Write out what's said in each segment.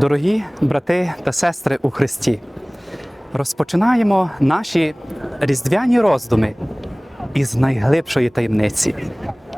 Дорогі брати та сестри у Христі, розпочинаємо наші різдвяні роздуми із найглибшої таємниці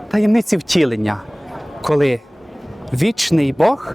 таємниці втілення, коли вічний Бог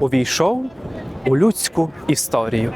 увійшов у людську історію,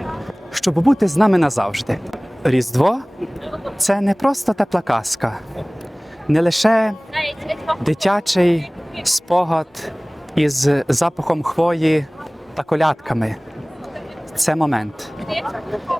щоб бути з нами назавжди. Різдво це не просто тепла казка, не лише дитячий спогад із запахом хвої та колядками. Це момент,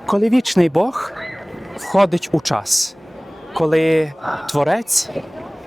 коли вічний Бог входить у час, коли Творець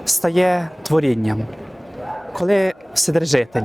стає творінням, коли Вседержитель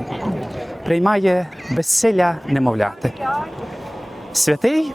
приймає безсилля немовляти. Святий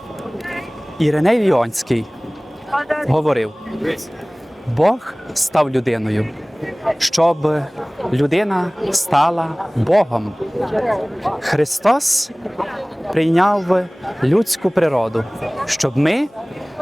Іриней Ліонський говорив: Бог став людиною, щоб людина стала Богом. Христос прийняв людську природу, щоб ми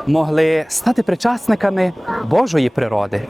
могли стати причасниками Божої природи.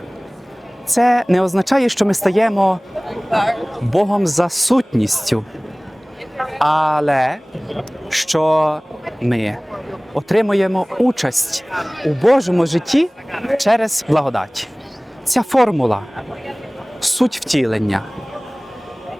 Це не означає, що ми стаємо Богом за сутністю, але що ми отримуємо участь у Божому житті через благодать. Ця формула суть втілення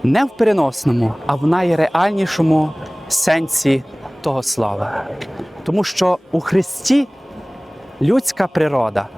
не в переносному, а в найреальнішому сенсі того слова. Тому що у Христі людська природа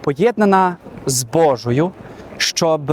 поєднана з Божою, щоб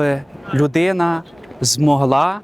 людина змогла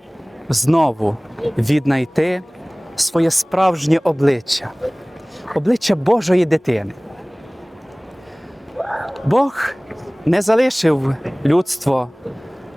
знову віднайти своє справжнє обличчя, обличчя Божої дитини. Бог не залишив людство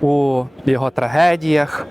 у його трагедіях,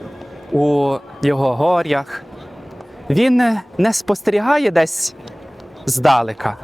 у його горях. Він не спостерігає десь здалека.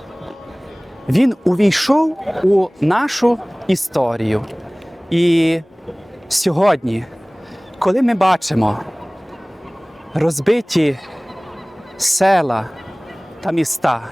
Він увійшов у нашу історію. І сьогодні, коли ми бачимо розбиті села та міста,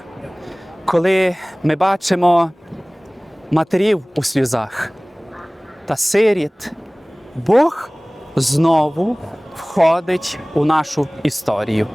коли ми бачимо матерів у сльозах та сиріт, Бог знову входить у нашу історію.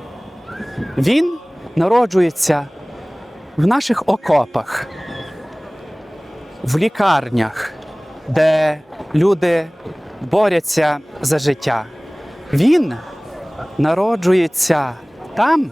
Він народжується в наших окопах, в лікарнях, де люди борються за життя. Він народжується там,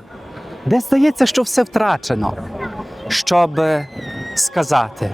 де здається, що все втрачено, щоб сказати: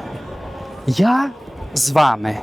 Я з вами,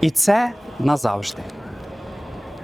і це назавжди.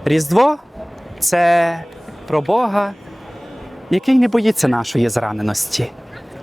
Різдво це про Бога, який не боїться нашої зраненості.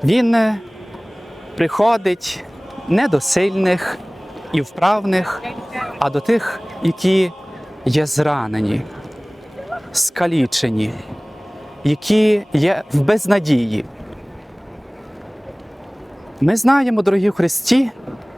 Він приходить не до сильних і вправних, а до тих, які є зранені, скалічені, які є в безнадії. Ми знаємо, дорогі Христі,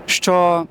що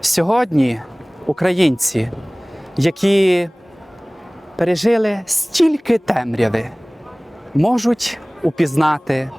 сьогодні українці, які пережили стільки темряви, можуть упізнати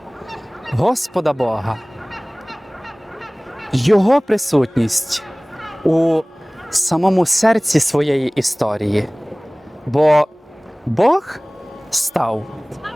Господа Бога, Його присутність у самому серці своєї історії. Бо Бог став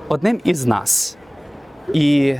одним із нас. І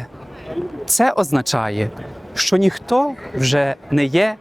це означає, що ніхто вже не є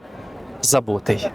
забутий.